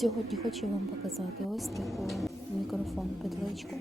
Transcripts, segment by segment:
Сьогодні хочу вам показати ось таку мікрофон петличку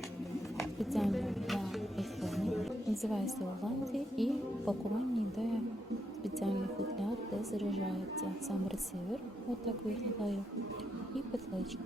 спеціально для айфонів. Називається Оланді і в пакуванні йде спеціальний футляр, де заряджається сам ресивер, отак виглядає, і петличка.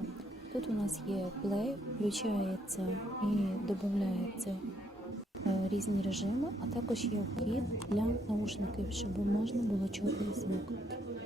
Тут у нас є плей, включається і додається е, різні режими, а також є вхід для наушників, щоб можна було чути звук.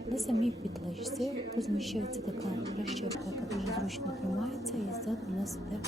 На самій підличці розміщується така розчепка, яка дуже зручно тримається, і ззаду у нас йде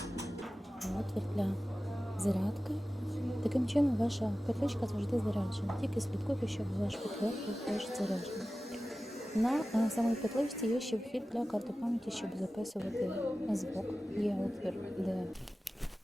отвір для зарядки. Таким чином ваша петличка завжди заряджена. Тільки слідкуйте, щоб ваш футляр був теж заряджений. На е, самій петличці є ще вхід для карти пам'яті, щоб записувати звук. Є отвір, де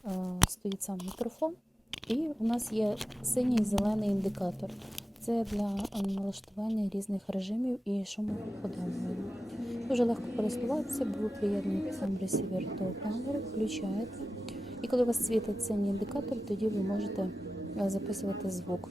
е, стоїть сам мікрофон. І у нас є синій зелений індикатор. Це для е, налаштування різних режимів і шумоподавлення. Дуже легко користуватися, бо ви приєднуєте сам ресівер до камери, включаєте. І коли у вас світить синій індикатор, тоді ви можете е, записувати звук.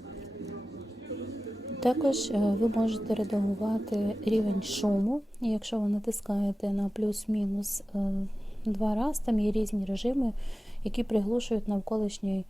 Також е, ви можете редагувати рівень шуму, і якщо ви натискаєте на плюс-мінус е, два рази, там є різні режими, які приглушують навколишній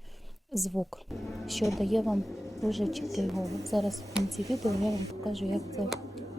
звук, що дає вам дуже чіткий голос. Зараз в кінці відео я вам покажу, як це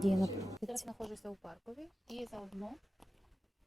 діє на Зараз знаходжуся у паркові і заодно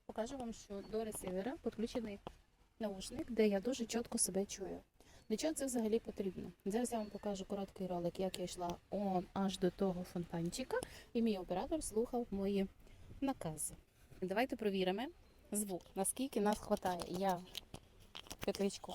покажу вам, що до ресивера підключений наушник, де я дуже чітко себе чую. Для чого це взагалі потрібно? Зараз я вам покажу короткий ролик, як я йшла он аж до того фонтанчика, і мій оператор слухав мої накази. Давайте провіримо звук, наскільки нас вистачає. Я петличку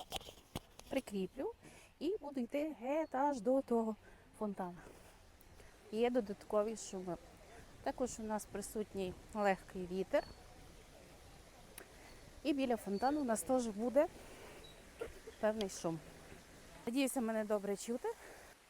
прикріплю і буду йти геть аж до того фонтана. Є додаткові шуми. Також у нас присутній легкий вітер. І біля фонтану у нас теж буде певний шум. Надіюся, мене добре чути.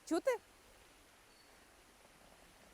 Чути?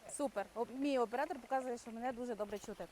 Супер. Мій оператор показує, що мене дуже добре чути.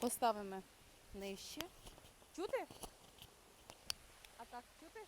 Поставимо нижче. Чути? А так, чути?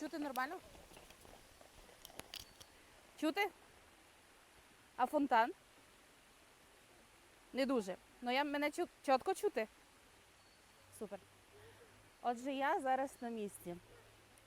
Чути нормально? Чути? А фонтан? Не дуже. Ну я мене чу, чітко чути. Супер. Отже, я зараз на місці.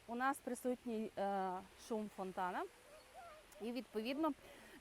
У нас присутній е, шум фонтана і, відповідно,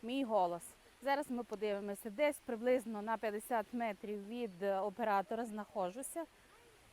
мій голос. Зараз ми подивимося, десь приблизно на 50 метрів від е, оператора знаходжуся.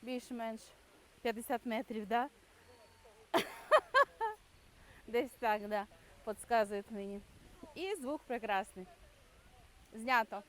Більш-менш 50 метрів, так? Да? Десь так, да. Подсказують мені. І звук прекрасний. Знято.